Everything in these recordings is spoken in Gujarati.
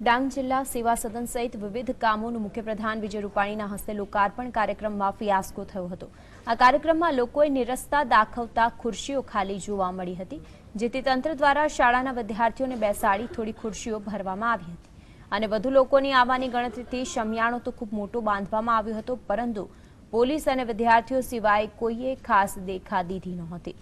ડાંગ જિલ્લા સેવા સદન સહિત વિવિધ કામોનું મુખ્યપ્રધાન વિજય રૂપાણીના હસ્તે લોકાર્પણ કાર્યક્રમમાં ફિયાસ્કો થયો હતો. આ કાર્યક્રમમાં લોકોએ નિરસ્તા દાખવતા ખુરશીઓ ખાલી જોવા મળી હતી, જેથી તંત્ર દ્વારા શાળાના વિદ્યાર્થીઓને બેસાડી થોડી ખુરશીઓ ભરવામાં આવી હતી. અને વધુ લોકોની આવવાની ગણતરીથી શમિયાણો તો ખૂબ મોટો બાંધવામાં આવ્યો હતો, પરંતુ પોલીસ અને વિદ્યાર્થીઓ સિવાય કોઈએ ખાસ દેખા દીધી નહોતી.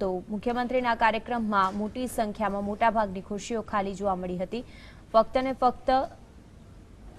તો મુખ્યમંત્રીના કાર્યક્રમમાં મોટી સંખ્યામાં મોટાભાગની ખુરશીઓ ખાલી જોવા મળી હતી. ફક્ત ને ફક્ત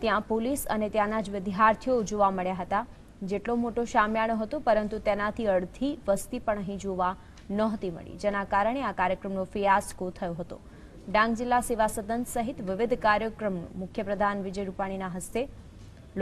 ત્યાં પોલીસ અને ત્યાંના જ વિદ્યાર્થીઓ જોવા મળ્યા હતા. જેટલો મોટો શામિયાણો હતો, પરંતુ તેનાથી અડધી વસ્તી પણ અહીં જોવા નહોતી મળી, જેના કારણે આ કાર્યક્રમનો ફિયાસ્કો થયો હતો. ડાંગ જિલ્લા સેવા સદન સહિત વિવિધ કાર્યક્રમનું મુખ્યપ્રધાન વિજય રૂપાણીના હસ્તે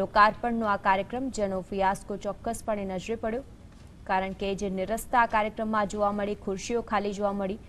લોકાર્પણનો આ કાર્યક્રમ, જેનો ફિયાસ્કો ચોક્કસપણે નજરે પડ્યો, કારણ કે જે નિરસ્તા આ કાર્યક્રમમાં જોવા મળી, ખુરશીઓ ખાલી જોવા મળી,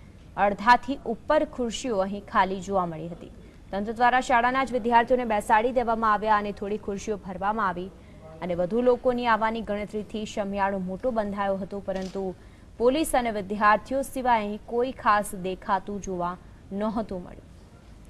અડધાથી ઉપર ખુરશીઓ અહીં ખાલી જોવા મળી હતી. તંત્ર દ્વારા શાળાના જ વિદ્યાર્થીઓને બેસાડી દેવામાં આવ્યા અને થોડી ખુરશીઓ ભરવામાં આવી. અને વધુ લોકોની આવવાની ગણતરીથી શમિયાળો મોટો બંધાયો હતો, પરંતુ પોલીસ અને વિદ્યાર્થીઓ સિવાય અહીં કોઈ ખાસ દેખાતું જોવા નહોતું મળ્યું.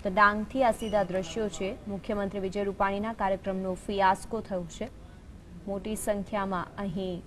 તો ડાંગથી આ સીધા દ્રશ્યો છે. મુખ્યમંત્રી વિજય રૂપાણીના કાર્યક્રમનો ફિયાસ્કો થયો છે. મોટી સંખ્યામાં અહીં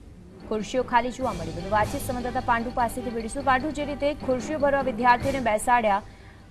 ખુરશીઓ ખાલી જોવા મળી. બધું વાતચીત સંવાદદાતા પાંડુ પાસેથી મેળવીશું. પાંડુ, જે રીતે ખુરશીઓ ભરવા વિદ્યાર્થીઓને બેસાડ્યા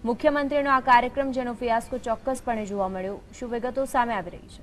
મુખ્યમંત્રીનો આ કાર્યક્રમ, જેનો ફિયાસ્કો ચોક્કસપણે જોવા મળ્યો. શું વિગતો સામે આવી રહી છે?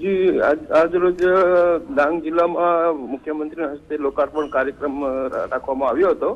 જી, આજ આજ ડાંગ જિલ્લામાં મુખ્યમંત્રીના હસ્તે લોકાર્પણ કાર્યક્રમ રાખવામાં આવ્યો હતો.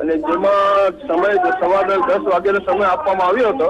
અને જેમાં સમય, સવારે દસ વાગ્યાનો સમય આપવામાં આવ્યો હતો.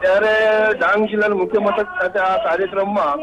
ત્યારે ડાંગ જિલ્લાના મુખ્ય મથક આ કાર્યક્રમમાં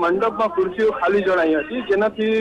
મંડપમાં ખુરશીઓ ખાલી જણાઈ હતી. જેનાથી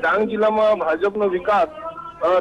ડાંગ જિલ્લામાં ભાજપનો વિકાસ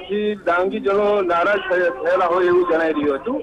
થી ડાંગીજનો નારાજ થયેલા હોય એવું જણાઈ રહ્યું હતું.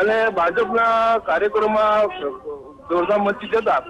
અને ભાજપના કાર્યક્રમમાં દોડધામ મચી જતા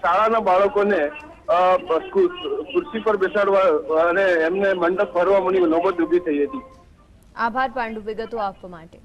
શાળાના બાળકોને ખુરશી પર બેસાડવા અને એમને મંડપ ફરવા મળી નોબત ઊભી થઈ હતી. આભાર, પાંડુ, વિગતો આપવા માટે.